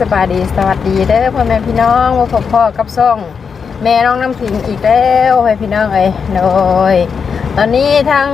สบายดีสดีสวัสดีเด้อพ่อแม่พี่น้องมาพบพ่อกับซ่องแม่น้องน้ำพิงอีกแล้วให้พี่น้องเอ้ยโดยตอนนี้ทาง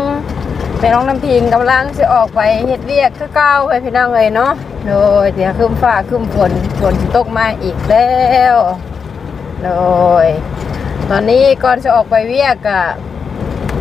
แม่น้องน้ำพิงกำลังจะออกไปเฮ็ดเวียกคือเก้าให้พี่น้องเอ้ยเนาะโดยเดี๋ยวคืมฟ้าคืมฝนฝนตกมาอีกแล้วโดยตอนนี้ก่อนจะออกไปเวียกอะ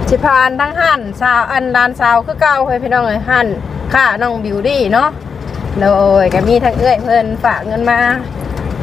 สิพานทั้งหั่นสาวอันดานสาวคือเก้าให้พี่น้องเอ้ยหั่นค่าน้องบิวดี้เนาะ โดยก็มีทั้งเอื้อยเพิ่นฝากเงินมา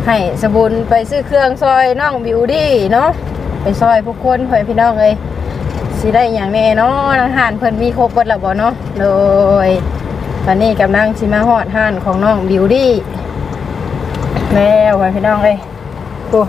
ให้สบุญไปซื้อเครื่องซอยน้องบิวดี้เนาะไปซอยผู้คนเพื่อนพี่น้องเลยสิได้อย่างแน่เนาะทางห้านเพิ่นมีครบหมดแล้วบ่เนาะโดยตอนนี้กำลังสิมาฮอดห้านของน้องบิวดี้แล้วเพื่อนพี่น้องเลยกู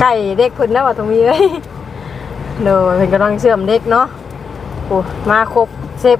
ไก่เด็กเพิ่นแล้วว่าตรงนี้เลยโดยเพิ่นกำลังเชื่อมเด็กเนาะกูมาครบเซฟ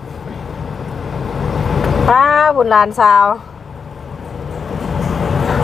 บุญหลานสาว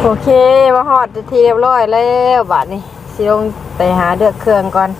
โอเคมาหอดทีเรียบร้อยแล้วบาทนี้สิลงไปหาเดือกเครื่องก่อน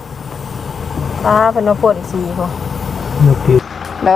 ป้าเพนมาพ่นสีพอนกปิวโด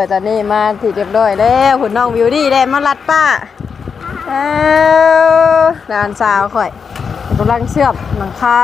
ยตอนนี้มาที่เรียบร้อยแล้วคุณน้องวิวดี้ได้มารัดป้าเอ้าหลานสาวข่อยกำลังเชื่อมหลังคา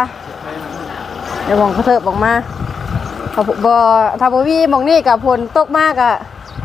เดี๋ยวมองกระเถิบออกมาถ้าบ่ถ้าบวีมองนี่กับฝนตกมากอะ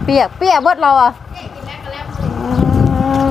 เปียกเปียกเบิดเราอะ อืม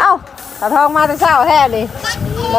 เอ้า ตาทองมาแต่เช้าแท้ดิโด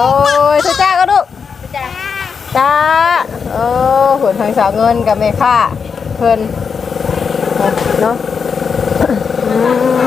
ยทุจ้าก็ดูจ้าเออผลทางสาวเงินกับแม่ค่าเพิ่นเนาะอืม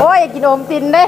โอ้ยอยากกินโอมตินเด้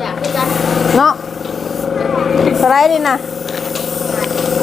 อยากให้กันเนาะสไลด์นี่นะ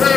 ห้า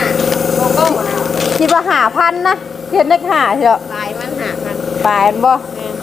โกโก้นะคิดว่าหาพันนะเพียนเล็กหาเชียวปลายมันหาพันปลายมันบ่แมน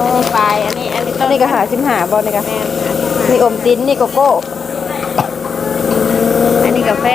อันนี้ปลายอันนี้อันนี้อันนี้ก็หาชิมหาบ่นี่ก็แม นหานี่อมตินนี่โกโก้อันนี้กาแฟ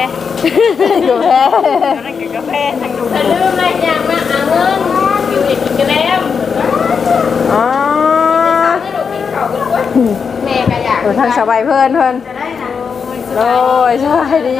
อยู่แพ้อันนั้นกาแฟทางดูเธอลืมอะไรอย่างมาเอาเงินอยู่เด็กกินกันแล้วอ๋อให้ลูกกินข้าวกันด้วยแม่ก็อยากเออทางสบายเพิ่นเพิ่นจะได้นะโอ้ยสบายดี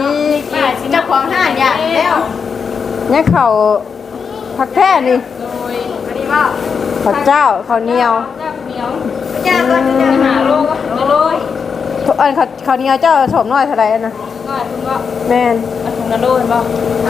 ป้าเจ้าของห้างอยากแล้วเนี่ยเขาผักแท้นี่โดยอันนี้ว่าข้าวเจ้าข้าวเหนียวเจ้าเห น้าก็จะหาโลก็โลยอันข้าวข้าวเหนียเจ้าสมน้อยเท่าไหร่อันนะก็คุณว่าแม่นถุงละโลเห็นป่ะ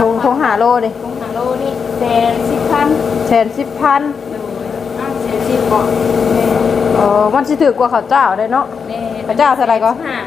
งคงหาโลดิถุงหาโลนี่แสนสิบพันแสนสิบพันอ้าวแสนสิบบอกอ๋อมันสิถือกว่าเขาวเจ้าได้เนาะ แม่พระเจ้าเท่าไหร่ก็ห้า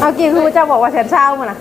เอากี่คือเจ้าบอกว่าแสนเช้ามันน่ะ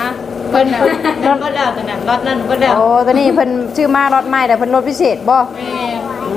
นะเพิ่นน่ะนั่นก็แล้วแต่นั้นรถนั่นก็แล้วโอ้ตอนนี้เพิ่นชื่อมารถใหม่แต่เพิ่นรถพิเศษบ่แม่อื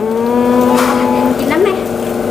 ม กินน้ำไหมว่าดอก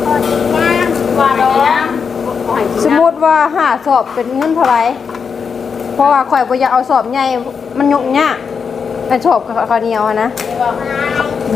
สมมติว่าหาสอบเป็นเงินเท่าไหร่เพราะว่าข่อยบ่อยากเอาสอบใหญ่มันยุ่งยากเป็นสอบข้าวเหนียวอะนะ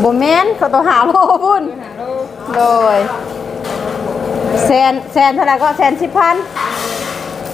บ่แม่นเขาต้องหาโลพุ่นโดยแสนแสนเท่าไหร่ก็แสนสิบพัน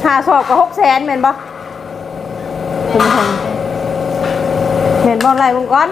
หาสอบก็หกแสนแม่นบ่คุณทงแม่นบ่ไรวงก้อน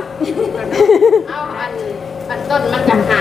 เอาอันอันต้นมันจะหา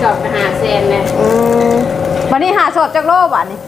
หาชอบหาแสนเลยอืมวันนี้หาสอบจากโลบ่ะนี่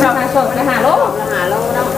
ชอบหาชอบละหาโลละหาโลเนาะ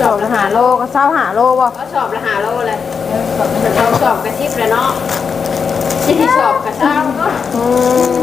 สอบละหาโลก็เศร้าหาโลบ่ก็ชอบละหาโลเลยชอบชอบกระชิบเลยเนาะที่ชอบกระซ้ำก็อืม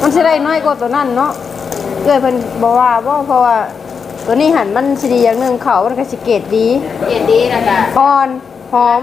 มันสิได้น้อยกว่าตัวนั้นเนาะเอ้ยเพิ่นบอกว่าบ่เพราะว่าตัวนี้หันมันสิดีอย่างหนึงเขามันก็สิเกรดดีเย็นดีแล้วก็อ่อนหอม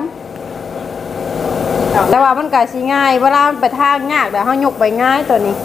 แต่ว่ามันก็สิง่าย เวลามันไปทางยากแต่เฮายกไปง่ายตัวนี้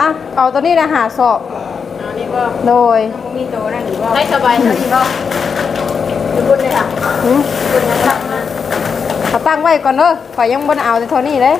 อะเอาตัวนี้นะหาสอบเอานี่ก็โดยมีโตนั่นหรือว่าได้สบายเท่านี้ก็จะพูดเลยค่ะหึพูดนะครับนะเอาตั้งไว้ก่อนเด้อข่อยยังบ่ได้เอาแต่เท่านี้เลย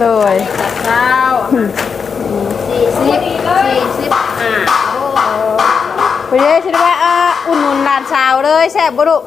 โดยเก้าสี่สิบสี่สิบอ่าโอ้ไปเด้สิได้ว่าอ่าอุ่นนุนหลานสาวเลยแซ่บบ่ลูก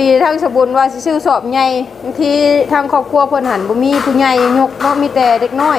ดีทางสบุญว่าสิซื้อสอบใหญ่บางทีทางครอบครัวเพิ่นหันบ่มีผู้ใหญ่ยกเนาะมีแต่เด็กน้อย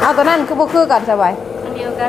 เอาตัวนั้นคือบ่คือกันสบายเดียวกัน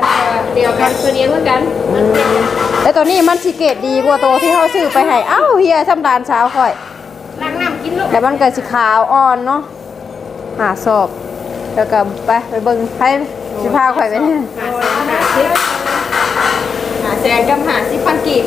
เดียวกันคือเดียวกันอืมแต่ตัวนี้มันสิเกรดดีกว่าตัวที่เฮาซื้อไปให้เอ้าเฮียสำดานสาวค่อยล้างน้ำกินลูกแต่มันก็สิขาวอ่อนเนาะหาสอบแล้วก็ไปไปเบิ่งให้สิพาข่อยไปเนี่ยหาสิบหาสิบแสนกับหาสิบพันกีบ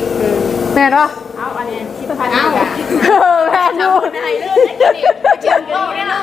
แม่นบ่ เอาอันนี้สิบพันเอาเอาแม่นอยู่ได้เกี่ยวเจียมก็ได้เนาะ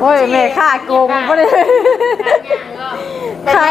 โอ้ยแม่ค่าโกงบ่ได้ไข่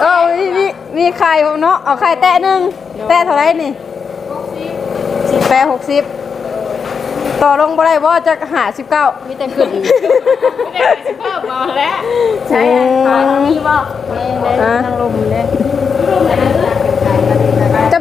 เออมีมีมีไข่เนาะเอาไข่แตะหนึงแตะเท่าไรนี่แปะ60ต่อลงบ่ได้บ่จะหา19มีแต่ขึ้นไม่ได้สิบเพิ่มาแล้วใช่ค่ะมีบ่ฮะนั่งลมเลยจะไ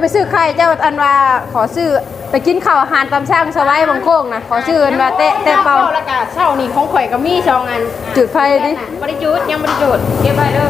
ปซื้อไข่เจ้าอันว่าขอซื้อไปกินข้าวอาหารตามช่างสบายบางโค้งนะขอซื้ออันว่าเตะเตะเป่าแล้วก็เช่านี่ของข่อยก็มีสองอันจุดไฟดิบริจุดยังบริจุดเก็บไว้เด้อ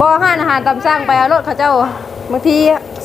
บ่ห้านอาหารตามช่างไปเอารถเขาเจ้าบางที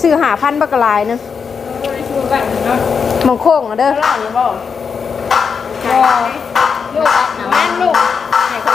ซื้อหาพันบักกะลายนึงบริจุดกันเนาะบางโค้งอะเด้อเล่าหรือบ่ลูกแม่ลูกให้เขา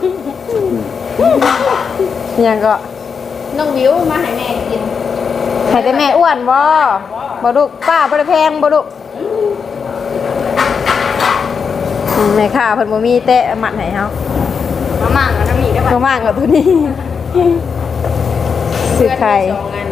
กินยังก็น้องวิวมาให้แม่กิน ให้แต่แม่อ้วนบ่บ่ลูกป้าบ่ได้แพงบ่ลูกอืมแม่ค้าเพิ่นบ่มีเตะมัดให้เฮามามั่งกับน้ำหมีได้ป่ะบ่มากกับตัวนี้ซื้อไข่สองอัน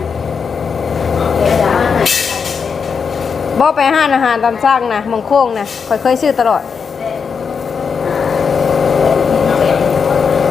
บ่ไปห้านอาหารตามสั่งนะมังโค้งนะข่อยเคยซื้อตลอด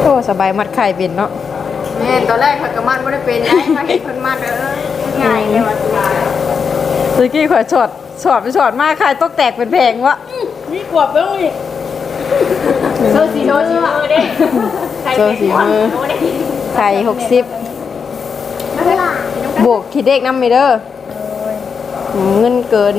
โอ้สบายมัดไข่เป็นเนาะแม่ตอนแรกข่อยก็มันไม่ได้เป็นได้มาเห็นเพิ่นมาเด้อ ง่ายเลยว่าตัวตะกี้ข่อยช็อตช็อตไปช็อตมากไข่ตกแตกเป็นแพงวะนี่กวบเบิ่งนี่โซสีโซสีมือเด้โซสีมือไข่หกสิบไม่เป็นไรบวกคิดเด็กน้ำไม่เด้อเงินเกิน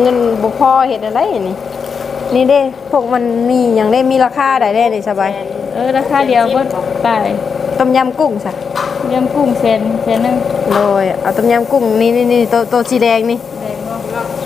เงินบ่พอเห็ดอะไรนี่นี่เด้พวกมันมีอย่างได้มีราคาได้ได้นี่สบายเออราคาเดียวเบิดตายต้มยำกุ้งสะเลี้ ยงกุ้งเซนเซนหนึงโรยเอาต้มยำกุ้งนี่นี่นี่ตัวตัวสีแดงนี่แดงบ่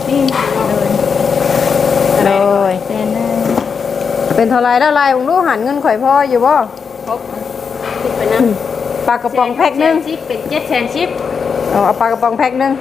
นี่เลยโรยเซนหนึงเป็นเท่าไรแล้วลายผมรู้หันเงินข่อยพ่ออยู่บ่ครบสิบไปนะปลากระป๋องแพ็คหนึงชิปเป็นเจ็ดแสนชิปเอาเอาปลากระป๋องแพ็คหนึง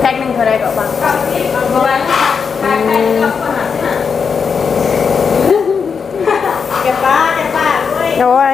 แพ็คหนึ่งเท่าไรก็บางเพราะว่าเก็บป้าเก็บป้าด้วย โอ้ย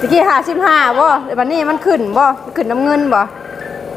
ตะกี้หาสิบห้าบ่เดี๋ยวบัดนี้มันขึ้นบ่ขึ้นน้ำเงินบ่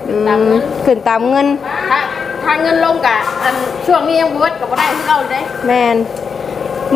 อืมขึ้นตามเงิน ถ้าถ้าเงินลงกะอันช่วงนี้ยังบวชกับบ่ได้ที่เราเลยแมน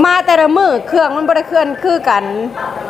มาแต่ละมือเครื่องมันบ่ได้เคลื่อนคือกัน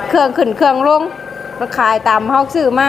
เครื่องขึ้นเครื่องลงมันขายตามเฮาซื้อมา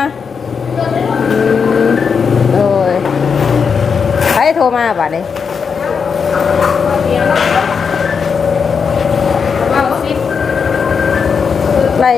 อืมโอ้ยใครโทรมาบัดนี้ เอาสิ ไล่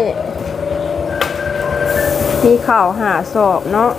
มีข่าวหาสอบเนาะ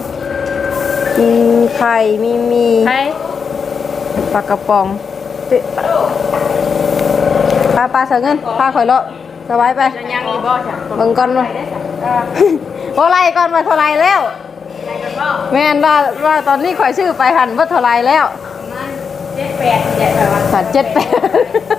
มีไข่ มีมีใครปลากระป๋องติปลาปลาเสือเงินปลาข่อยเลาะสบายไปจะยังอีบ่จ้ะเบิ่งก่อนว่าโอ้ไล่ก่อนว่าเท่าไรแล้วได้กันบ่แม่นว่าว่าตอนนี้ข่อยชื่อไปหันว่าเท่าไรแล้วประมาณเจ็ดแปดใหญ่แบบว่าหันเจ็ดแปด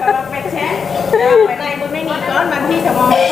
แบบว่าแปดแสนไปในบนไม่มีก้อนบางที่สมองไปบ่ดี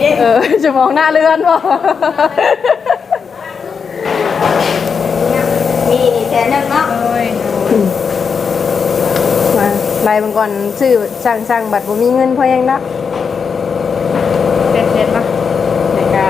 เด้เออ จะมองหน้าเรือนบ่มีนี่แสนนึงเนาะโอ้ยมาไล่มันก่อนชื่อสั่งสั่งบัตรบ่มีเงินพอยังนะเซนเซนปะไหนกะ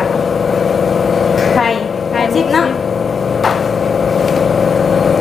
ไข่ไข่ชิปเนาะ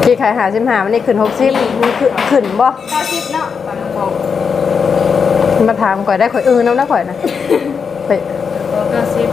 กี่ขายหาสิบหามันนี่ขึ้นหกสิบมันขึ้นขึ้นบ่ เก้าชิปเนาะปลากระป๋องมาถามข่อยได้ข่อยเออน้ำน้าข่อยนะข่อยโอ้ ก็สิบ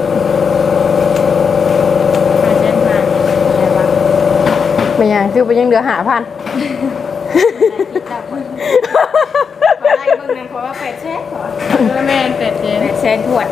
ห้าเซนห้าอะไรวะไม่ยังคือไปยังเหลือหาพันขอไล่เบิ่งนั่นเพราะว่าแปดแสนก่อนเออแม่นแปดเซนแปดแสนถวด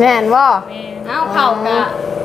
แน่นบ่แม่นเอาเข่ากะ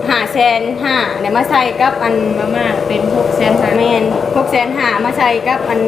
หาแสนห้าเนี่ยมาใส่กับอันมาม่าเป็นหกเซนสามแมนหกแสนหามาใส่กับอัน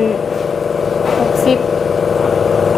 หกสิบ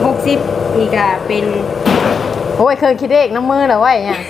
หกสิบนี่ก็เป็น โอ้ยเคยคิดเลขน้ำมือเหรอวะอย่างเงี้ย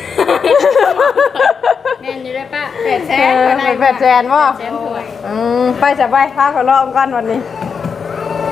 แมนอยู่ได้ปะแปดแสเอนอเป็นแปดแสนบ่แสนถวดอืมไปจะไปพาเขาลองกันวันนี้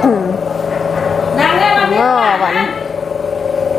อืมนั่งได้มาก็วัน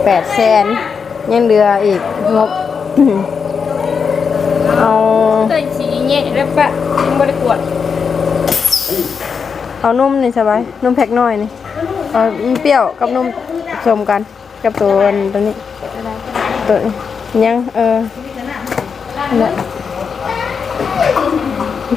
แปดแสนยังเหลืออีกงบเอาตัวสีเงี้ยแล้วปะยังบ่ได้กวดเอานุ่มนี่สบายนุ่มแพ็กน้อยนี่เอาเปรี้ยวกับนุ่มผสมกันกับตัวอันตัวนี้ ตัวนี้ยังเออนั่นแหละ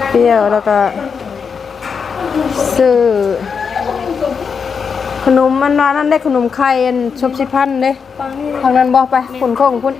เปรี้ยวแล้วก็ซื้อขนมมันว่านั่นได้ขนมไข่อันชบสิพันเด้ฟังนี่ทางนั้นบอกไปคุณโค้งคุณ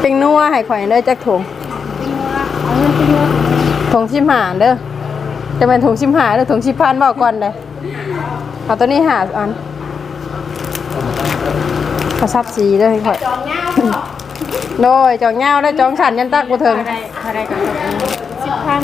เป็นนัวให้ข่อยเด้อจักถุงถุงชิมหาเด้อจะเป็นถุงชิมหาหรือถุงชิพันบอกก่อนเลยเอาตัวนี้หาอัน เอาซับสีเด้อให้ข่อยจองเงาโดยจองเงาได้จองฉันยันตักบ่ถึงอะไรอะไรกันสิบพัน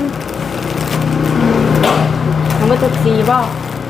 มันมาถูกสีบ่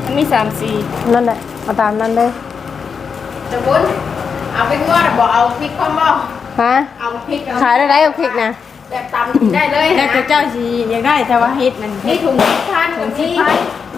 มันมีสามสีนั่นแหละเอาตามนั้นเลยจะบุญเอาไปงวดบอกเอาพริกข้าวหม้อฮะเอาพริกขายได้ไรเอาพริกนะแบบตำกินได้เลยแล้วนะแต่เจ้าสีอยากได้แต่ว่าเฮ็ดมันนี่ถุงพันกับที่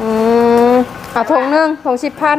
อืมเอาถุงหนึงถุงสิบพัน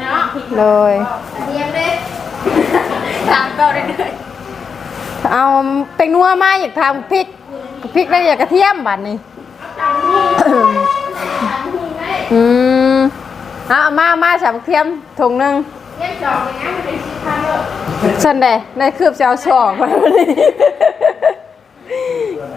เนาะเลย เทียมเลยตามก็ได้เลยเอาเป็นนัวมาอยากทำพริกพริกแล้วอยากกระเทียมบัดนี้อืมเอาเอามามาสามเทียมถุงหนึงเทียมจองอย่างนั้นมันเป็นสิบพันเลยฉันได้ได้คืบจะเอาสองมาวันนี้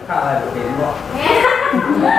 ข้าวอะไรเห็นบ่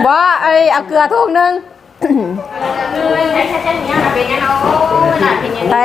บ่ไอยเอาเกลือถุงหนึงเลยใช้ใช้ใช้เนี้ยเป็นยังเอาหนาเป็นยังไป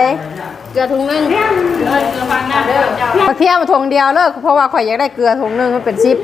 เกลือถุงนึงเกลือเกลือพันหน้าเด้อเจ้ากระเทียมถุงเดียวเลิกเพราะว่าข่อยอยากได้เกลือถุงหนึงมันเป็นซิป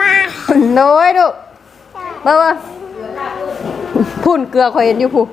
ป้าโดยดูเบ่ว่าพุ่นเกลือข่อยเห็นอยู่ผู้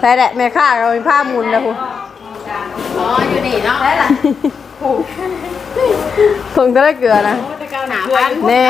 ใช่แหละแม่ค้าเราเป็นผ้ามุนนะผู้อ๋ออยู่นี่เนาะได้ละคงจะได้เกลือนะตะเกาหนาพันแน่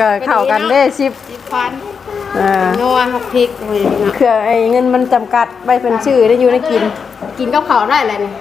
ก็เข้ากันได้ชิปสิบพัน อ่านัวหักพริกเลยเนาะเครื่องไอ้เงินมันจำกัดใบเป็นชื่อได้อยู่ได้กินกินกับข้าวได้เลยนี่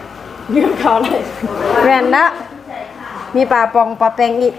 กินกับข้าวได้แม่นนะมีปลาปองปลาแปงอีก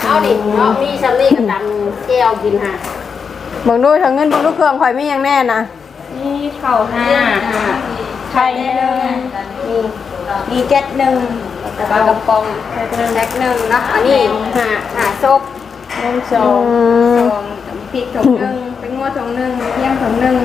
เอาดิเนาะมีซัมนี่กับตำแก้วกินฮะเบิ่งดูทางเงินเบิ่งดูเครื่องข่อยมีอย่างแน่นะนี่เข่าห้าไข่หนึ่งมีมีแก๊สหนึ่งปลากระป๋องแพ็คหนึ่งเนาะอันนี้หาหาซบนมสองสอง พริกถุงหนึ่งเป็นงัวถุงหนึ่งเทียมถุงหนึ่ง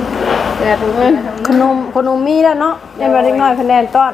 เกลือถุงหนึ่งขนมขนมมีแล้วเนาะยังมาเล็กน้อยคะแนนต้อน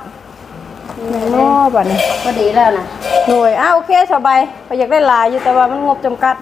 แม่นบ่บัดนี้ก็ดีแล้วนะหน่วยอ้าวโอเคสบายข่อยอยากได้หลายอยู่แต่ว่ามันงบจำกัด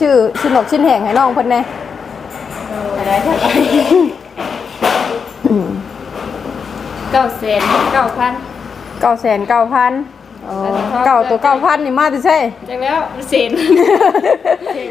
ชื่อชิ้นหนกชิ้นแห้งให้น้องเพิ่นแน่อะไรเท่าไหร่เก้าแสนเก้าพัน เก้าแสนเก้าพัน เก้าตัวเก้าพันนี่มาที่ใช่จากแล้วเศษ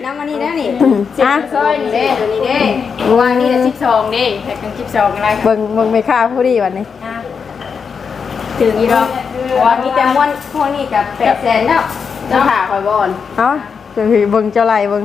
น้ำมันนี่นะนี่อะซอยนี่เด้ตัวนี้เด้วางนี่ละสิบสองเด้แพ็คกันสิบสองอะไรเบิ่งเบิ่งไม่ค่าผู้ดีวันนี้ถึงยี่ดอกวางนี่แต่ม้วนพวกนี้กับแปดแสนแล้วจะผ่าคอยบอนเอ้าเดี๋ยวพี่เบิ่งเจ้าไหลเบิ่ง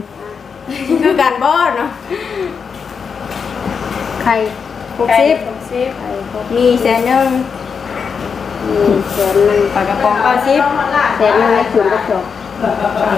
คือการบอนเนาะไข่หกสิบหกสิบมีแสนหนึ่ง มีแสนหนึ่งปลากระป๋องเก้าสิบแสนหนึ่งในถุงกระจก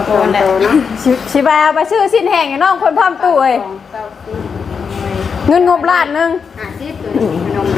ตัวเนาะสิสิไปเอาไปซื้อสิ้นแห้งให้น้องเพิ่นพร้อมตู้เอ้ยสองเก้าสิบเงินงบล้านหนึงห้าสิบตัวนี้ขนม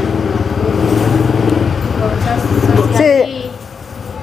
ซื้อ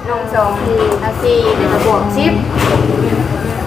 นมสองทีเอาสี่เดี๋ยวจะบวกสิบ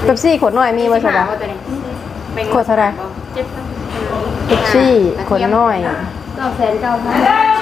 เป๊ปซี่ขวดน้อยมีบ่ใช่ปะตัวนี้ขวดเท่าไหร่ เจ็ดพันเป๊ปซี่ขวดน้อย เก้าแสนเก้าพัน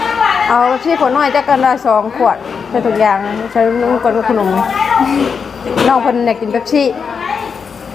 เอาเป๊ปซี่ขวดน้อยจักกันละสองขวดใช้ทุกอย่างใช้น้ำก่อนขนมน้องเพิ่นอยากกินเป๊ปซี่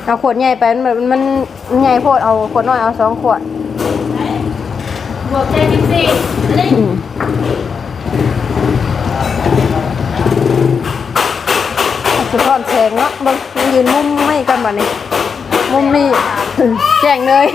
เอาขวดใหญ่ไปมันมันมันใหญ่โพดเอาขวดน้อยเอาสองขวดบวกแค่สิบสี่อืมสะท้อนแสงเนาะเบิ่งมันยืนมุมไม่กันบัดนี้มุมนี้แจ้งเลย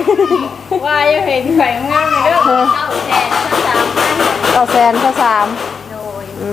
ว่ายังเห็นไข่งามเลยเด้อเออเก้าแสนเก้าสาม พันต่อแสนเท่าสามโดยอื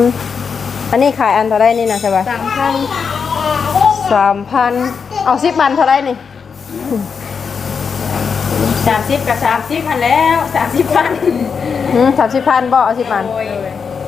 มอันนี้ขายอันเท่าไรนี่นะใช่ปะสามพันสามพันเอาสิบมันเท่าไรนี่สามสิบกับสามสิบพันแล้วสามสิบพันสามสิบพันบ่เอาสิบมันโอ้ย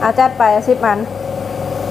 เอาจัดไปเอาสิบมัน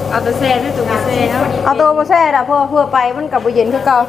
เอาตัวเซ่ด้วยตัวเซ่เนาะเอาตัวโบแซ่ดะเพื่อเพื่อไปมันกับบุเย็นคือเก่า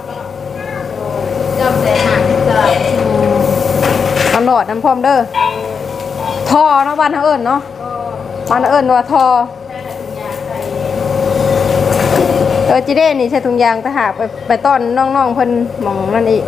เก้าแสนห้าสิบสามเอาหลอดน้ำพร้อมเด้อ ทอเนาะบ้านเขาเอิญเนาะบ้านเขาเอิญว่าทอเออจีเด้นี่ใช้ถุงยางแต่หากไปไปต้อนน้องๆเพิ่นหมองนั่นอีก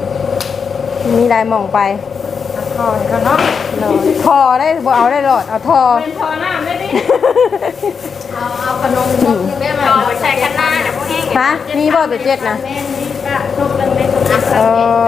มีลายหมองไปถอดกันเนาะทอได้บ่เอาได้หลอดเอาทอเป็นทอหน้าไม่ได้เอาเอาขนมนกนึงได้ไหมเอาไปใส่กันหน้าเดี๋ยวพฮะมีบ่ตัวเจ็ดนะแม่นี่ก็ทุกเรื่องได้ทุกอันเออ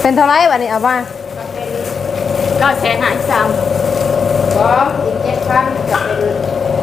เป็นเท่าไหรวันนี้เอาว่าก็แสนหายซ้ำ ก็อีกเจ็ดพันจะเป็น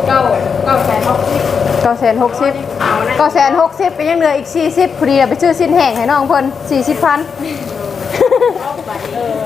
เก้าเก้าแสนหกสิบเก้าแสนหกสิบเอานะเก้าแสนหกสิบเป็นยังเหลืออีกสี่สิบพอดีเอาไปซื้อสิ้นแห้งให้น้องเพิ่นสี่สิบพัน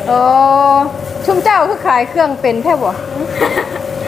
โอ้ชุ่มเจ้าคือขายเครื่องเป็นแค่บ่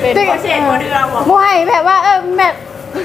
เป็นโปรเซสโมเดลบอกบ่ให้แบบว่าเออแม่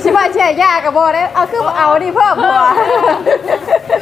สิว่าเชียร์ยากับบ่ได้เอาคือเอานี่เพิ่มบ่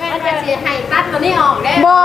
แม่จะเสียให้ตัดตัวนี้ออกได้บ่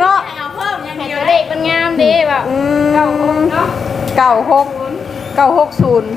เนาะเอาเพิ่มยังเดียวเด็กมันงามดีแบบอืเก้าหกมเนาะ เก้าหกเก้าหกศูนย์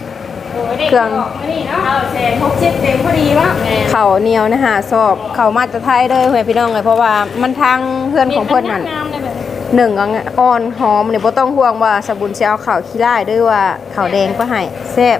โอ้ยเด็กออกมานี่เนาะเก้าแสนหกสิบเต็มพอดีวะแม่เขาเหนียวนะหาสอบเขามาจะไทยเด้อเพื่อนพี่น้องเลยเพราะว่ามันทางเพื่อนของเพื่อนนั่นงามเลยแบบหนึ่งอะอ่อนหอมเนี่ยบ่ต้องห่วงว่าสบุนสิเอาข้าวขี้ร้ายด้วยว่าข้าวแดงก็ให้แซ่บ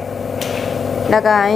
แล้วก็ไอ้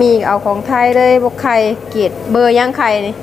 มีเอาของไทยเลยบกไข่เกรดเบอร์ย่างไข่นี่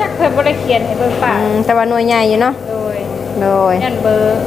จักเคยบริเขียนให้เบอร์อืปากมแต่ว่าหน่วยใหญ่อยู่เนาะโดยโดยยันเบอร์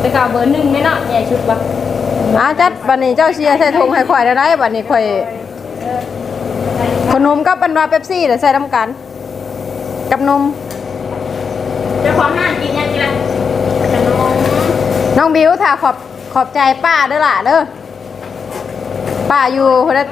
แต่ก็เบอร์หนึ่งไม่เนาะใหญ่ชุดปะอาจัดบัดนี้เจ้าเชียร์ใส่ถุงให้ข่อยได้ได้บัดนี้ข่อยขนมกับบันดาเป๊ปซี่เดี๋ยวใส่น้ำกัน กับนมเจ้าของห้างกินยังกินอะไรขนมน้องบิวถ้าขอบขอบใจป้าเด้อล่ะเด้อป้าอยู่คนละ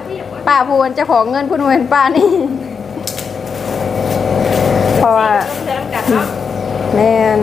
ป้าพูนเจ้าของเงินพูนเวนป้านี่เพราะว่าต้องใช้น้ำกัดเนาะแมน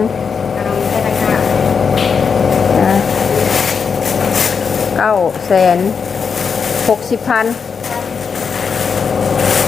ก้าแสนหกสิบพัน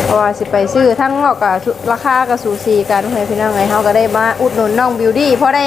เพราะว่าสิไปซื้อทั้งนอกกับราคากับสูสีกันเพื่อนพี่น้องไงเขาก็ได้มาอุดหนุนน้องบิวดี้เพราะได้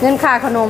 เงินค่าขนม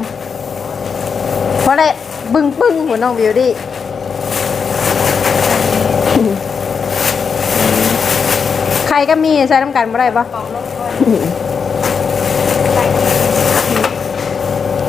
เพราะได้บึ้งปึ้งหัวน้องบิวดี้ใครก็มีใช้น้ำกันไม่ได้ปะกล่องลงก่อน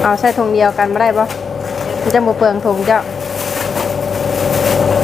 เอาใช้ธงเดียวกันไม่ได้ปะมันจะมาเปลืองธงเจ้า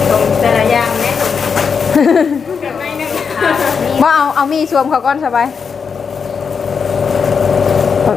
ตรงแต่ละอย่างแม่ตรงกั บไม่นึงว่าเอาเอามีสวมเขาก้อนสบาย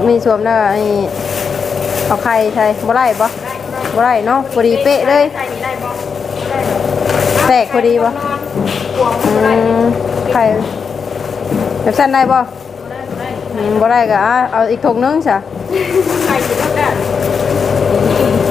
มีสวมแล้วไอ้เอาไข่ใช่บ่ได้ปะบ่ได้เนาะพอดีเป๊ะเลย แตกพอดีปะกวงอืไข่แบบสั้นได้ปะได้ได้อืมบ่ได้ก็เอาอีกธงนึงจ้ะใครกินก็ได้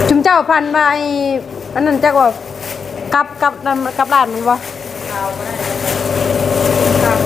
จุมเจ้าพันมาไอ้อันนั้นจักว่ากับกับกับร้านมันบ่ เอาก็ได้ครับ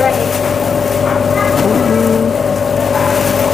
ได้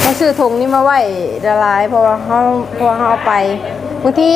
เขาซื้อถุงนี้มาไว้ละลายเพราะว่าเขาเพราะว่าเขาเอาไปบางที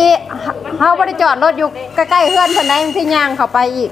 เขาบ่ได้จอดรถอยู่ใกล้ๆเพื่อนเพิ่นได้บางทีย่างเขาไปอีก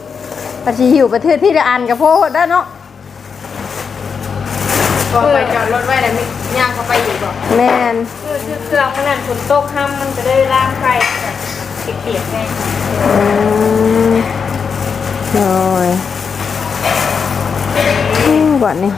ปฏิหิวประเทศที่ละอันกับโพดได้เนาะก็ไปจอดรถไว้แล้วมีย่างเขาไปอยู่บ่แม่นคือคือเครื่องมันนั่นฝนตกห้ามมันจะได้ล้างไฟแบบเปียกๆไง อืม โอ้ยอืมก่อนนี่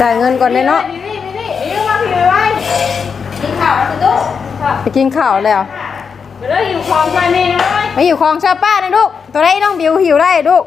จ่ายเงินก่อนเลยเนาะไว้กินข้าวแล้วไปกินข้าวแล้วไปเลยอยู่คลองใจแม่นะเว้ยไปอยู่คลองใชาป้านะลูกตัวไรน้องบิวหิวได้ลูก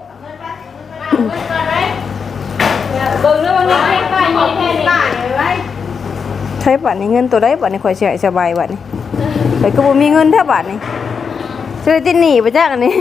เบิ่งก่อนไว้เบิ่งเรื่องนี้ให้ป้ามีแค่นี้ป้าเนี่ยไว้ใช้บัตรนี้เงินตัวได้บัตรนี้ข่อยเสียสบายบัตรนี้ข่อยก็บ่มีเงินแท้บัตรนี้ซื้อติดหนีไปจ้าอันนี้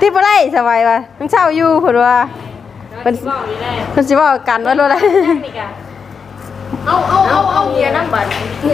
ติดบ่ได้สบายว่ะมันเช่าอยู่เพิ่นว่าเป็นบอกนี่แหละเพิ่นสิเว้ากันว่าโลดอะไรนี่กะเอาเอาเอาเอาเกียร์น้ำบัตร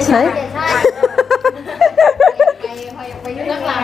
ใช่ไปยืนข้างหลัง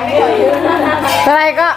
เท่าไหรก็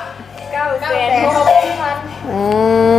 เก้าแสนหกสิบพันอื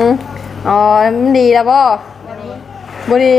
มอ๋อมันดีแล้วบ่บ่ดี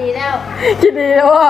ดีแล้วคิดดีแล้วบ่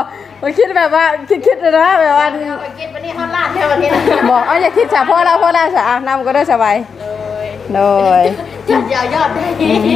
มันคิดแบบว่าคิดคิดเลยนะแบบว่าไปกินวันนี้เขาลาดแค่วันนี้นะบอกเอาอย่าคิดจ้ะพ่อแล้วพ่อแล้วจ้ะอะนำก็ได้สบายเลยโดยยอดยาวยอดได้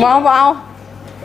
มองบ่เอา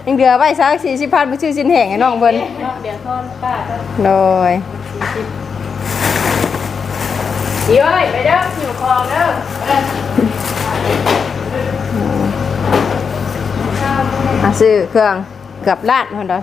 ยังเดือไว้สักสี่สิบพันไปชื่อสินแห่งให้น้องเพิ่นเดี๋ยวทอนป้าก็โดยดีเว้ยไปเด้ออยู่คลองเด้ออะซื้อเครื่องเกือบล้านเพิ่นเด้อ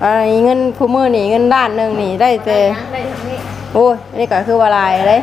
ไอ้เงินคู่มือนี่เงินล้านหนึงนี่ได้แต่ได้ทั้งนี้โอ้ยอันนี่ก็คือว่าหลายเลย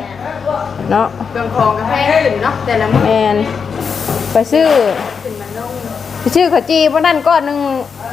เนาะเครื่องคลองก็ให้ขึ้นเนาะแต่ละมื้อแมนไปซื้อขึ้นมันลงไปซื้อข้าวจีบ่นั่นก้อนหนึง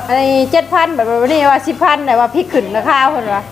ไอ้7,000แบบว่านี่ว่า10,000แต่ว่าพริกขึ้นราคาเพิ่นว่า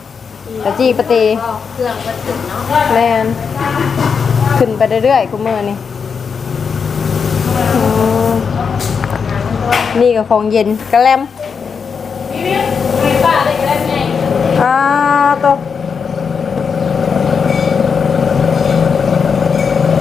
ข้าวจีปะเตก็เครื่องมันขึ้นเนาะแมนขึ้นไปเรื่อยๆกูมือนี่อืมนี่ก็ของเย็นกระแลม อ่าตัว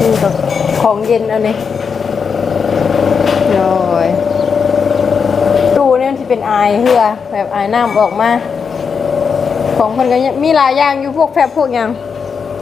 นี่ก็ของเย็นอันนี้โดยตู้นี่มันที่เป็นไอเหือแบบไอน้ำออกมา ของคนก็ยังมีหลายอย่างอยู่พวกแฟบพวกหยัง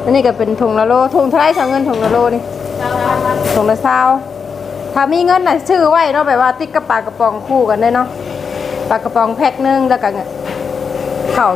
อันนี้ก็เป็นถุงละโลถุงเท่าไรสามเงินถุงละโลนี่ถุงละเศร้าถ้ามีเงินน่ะชื่อไว้เนาะแบบว่าติ๊กกระปากกระป๋องคู่กันได้เนาะ ปากกระป๋องแพ็คหนึงแล้วก็เข่าว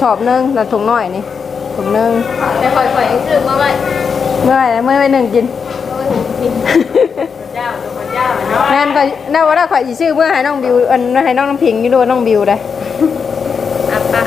ชอบหนึงแล้วถุงน้อยนี่ถุงหนึงแต่ข่อยๆซื้อมาไว้เมื่อไหร่นะเมื่อไหร่หนึ่งกินเจ้าตัวเจ้าเนาะแม่นก็แน่ว่าได้ข่อยสิชื่อเมื่อให้น้องบิวอันให้น้องน้ำพิงอยู่ด้วยน้องบิวได้อะปะ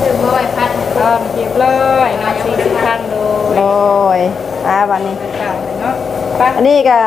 ซื้อมาไว้พัดก็เก็บเลยเนาะสี่สิบพันโดยโดยอ่าวันนี้เก่าเนาะไปอันนี้ก็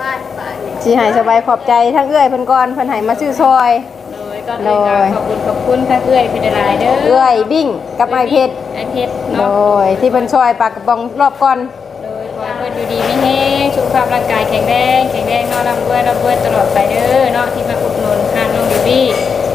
บ้านบ้าน สิให้สบายขอบใจทั้งเอื้อยเพิ่นก่อนเพิ่นให้มาซื้อซอย โดยก็เลยขอบคุณขอบคุณท่านเอื้อยเป็นหลายเด้อเอื้อยบิ่งกับไอเพชรไอเพชรโดเนาะยที่เป็นซอยปลากระป๋องรอบก่อน โดยขอให้เพื่อนอยู่ดีไม่แห้งสุขภาพร่างกายแข็งแรงแข็งแรงเนาะร่ำรวยร่ำรวยตลอดไปเด้อเนาะที่มาอุดหนุนทานน้องบิวบี้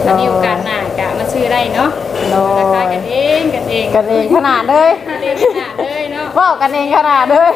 ถ้ามีโอกาสหน้ากะมาซื้อได้เนาะโดราคายกันเองกันเองกันเองขนาดเลยกันเองขนาดเลยเนาะบอกกันเองขนาดเลย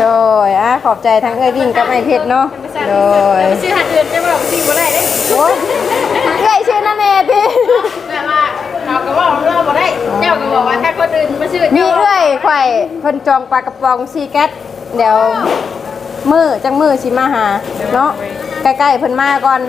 โดยอะขอบใจทั้งเอื้อยบิ่งกับไอเพชรเนาะโดยไปซื้อหาเดือนไปว่าซื้อบ่ได้เด้โอ้ยเอื้ยชื่อนั่นเองทีแต่ว่าเราก็ว่าเราบ่ได้เจ้าก็บอกว่าถ้าคนอื่นมาซื้อมีเอื้อยไข่เพิ่นจองปลากระป๋องซีแก๊สเดี๋ยวมือจังมือสิมาหาเนาะใกล้ๆเพิ่นมาก่อน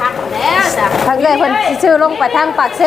พักแล้วจ้ะทางเอื้อยเพิ่นชื่อลงไปทางปากเซ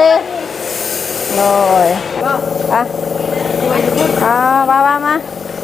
โดยอะอ่ามามามา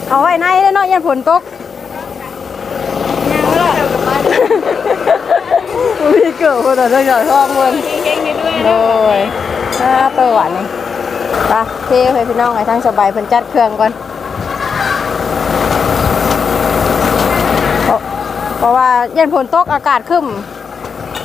เอาไว้ในเลยเนาะยันฝนตกมีเกิดคนแต่เรื่องใหญ่ท้องเพิ่นเก่งๆด้วยโดยอ่าเปิดหวานนี่ไปเท่ให้พี่น้องให้ทั้งสบายเพิ่นจัดเครื่องก่อน เพราะเพราะว่ายันฝนตกอากาศครึ้ม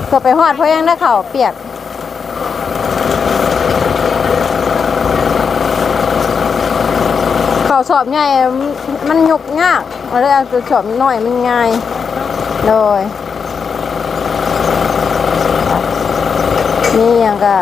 เพื่อไปฮอดเพราะยังได้เข่าวเปียก เขา สอบใหญ่มันยกยากมาเลยเอาตัวสอบน้อยมันง่ายเลยนี่อย่างก็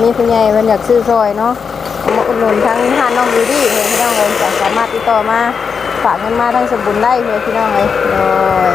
มีผู้ใหญ่มันอยากซื้อซอยเนาะเอามาอุดหนุนทั้งทานน้องบิวดี้เพื่อนพี่น้องเลยจะสามารถติดต่อมาฝากเงินมาทั้งสมบุญได้เพื่อนพี่น้องเลยเลย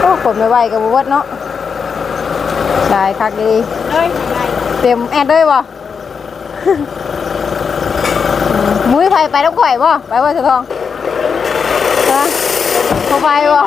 โอ้กดไม่ไหวกับวัดเนาะได้คักดีเอ้ยเต็มแอดเลยบ่ มุ้ยไปไปต้องข่อยบ่ไปว่าเสะทองฮะเขาไปบ่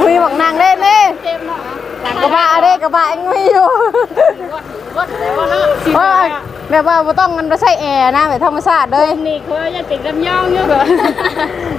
มุ้ยบอกนางเล่นเน่เต็มเนาะกระบะเด้กระบะยังไม่อยู่วัดแล้วเนาะสิเพราะว่าแบบว่าบ่ต้องมันไปใช้แอร์นะแบบธรรมชาติเลยนี่คือจะติดลำยองอยู่เหรอ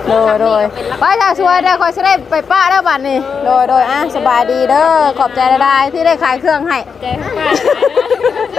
โดยโดยไปถ้าช่วยได้คอยจะได้ไปป้าได้บัดนี้โดยโดยอะสบายดีเด้อขอบใจได้ที่ได้ขายเครื่องให้ใจป้าที่บริการ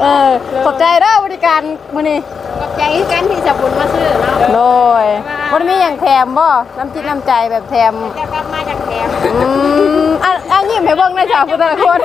เออขอบใจเด้อบริการมื้อนี้กับใจกันที่จะบุญมาซื้อเนาะโดยมันมีอย่างแถมบ่น้ำจิตน้ำใจแบบแถมจะกลับมาจากแถมอืมอะอะยิ้มให้เบิ่งได้จ้ะพุทธคน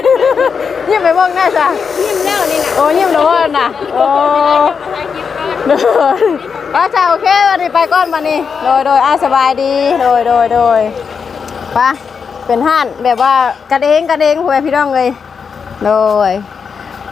ยิ้มให้เบิ่งได้จ้ะยิ้มแล้วนี่นะโอ้ยิ้มแล้วเบิ่งน่ะโอ้ถ่ายคลิปก่อนโดยป้าจ้าโอเควันนี้ไปก่อนบัดนี้โดยโดยอะสบายดีโดยโดยโดยไป้าเป็นห้านแบบว่ากันเองกันเองพ่อแม่พี่น้องเลยโดย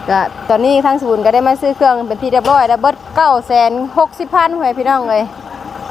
ก็ตอนนี้ทางศูนย์ก็ได้มาซื้อเครื่องเป็นที่เรียบร้อยแล้วเบิดเก้าแสนหกสิบพันพ่อแม่พี่น้องเลย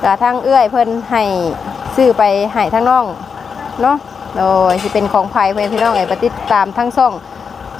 ก็ทางเอื้อยเพิ่นให้ซื้อไปให้ทางน้องเนาะโดยที่เป็นของไผ่เพื่อนพี่น้องเอ๋ยปฏิตามทั้งซ่อง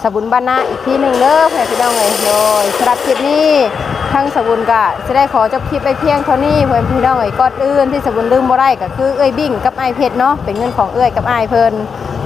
สบุนบ้านนาอีกที่หนึ่งเด้อเพื่อนพี่น้องเอ๋ยโดยสำหรับคลิปนี้ทั้งสบุนก็จะได้ขอจบคลิปไปเพียงเท่านี้เพื่อนพี่น้องเอ๋ยกอนอื่นที่สบุนลืมบ่ได้ก็คือเอ้ยบิ่งกับไอเพชรเนาะเป็นเงินของเอ้ยกับไอเพิ่น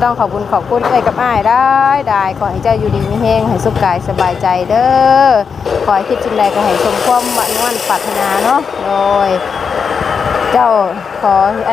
ต้องขอบคุณขอบคุณเอ้ยกับไอ้ายได้ได้ขอให้เจ้าอยู่ดีมีแห้งให้สุขกายสบายใจเด้อขอให้คิดสิ่งใดก็ให้สมความหวังวันปรารถนาเนาะโดย เจ้าขอไอ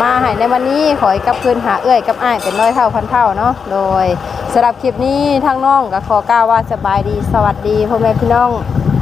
มาให้ในวันนี้ขอให้กลับคืนหาเอื้อยกับอ้ายเป็นร้อยเท่าพันเท่าเนาะโดยสำหรับคลิปนี้ทางน้องก็ขอกล่าวว่าสบายดีสวัสดีพ่อแม่พี่น้อง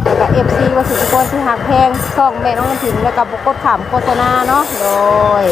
แล้วก็เอฟซีวัสุทุกคนที่หักแพงช่องแม่น้องน้ำผิงแล้วก็บกดขามโฆษณาเนาะโดย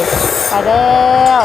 ไปแล้ว